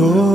take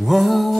Whoa.